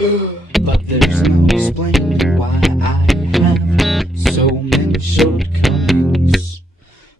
But there's no explaining why I have so many shortcomings.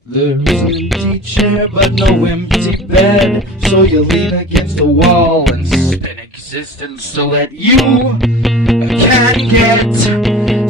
There is an empty chair, but no empty bed. So you lean against the wall and spin existence so that you can get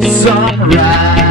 some rest.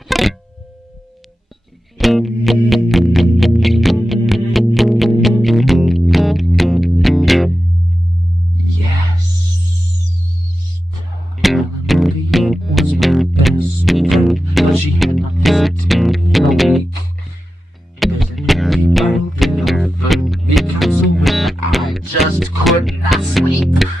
Just could not sleep.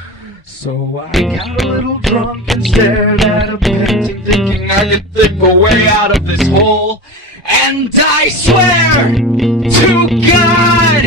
So I got a little drunk and stared at a painting, thinking I could think a way out of this hole. And I swear to God,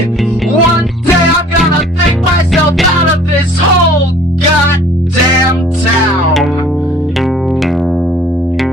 one day I'm gonna think myself out of this whole goddamn town.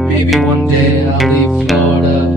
Maybe one day I'll leave Florida.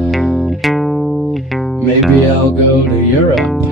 Maybe I'll go to Europe.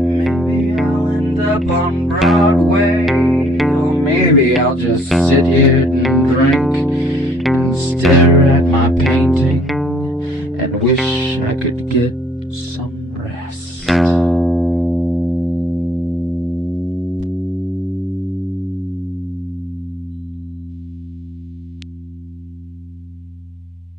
Maybe I'll end up on Broadway. Maybe I'll just sit here and drink and stare at my painting and wish I could get some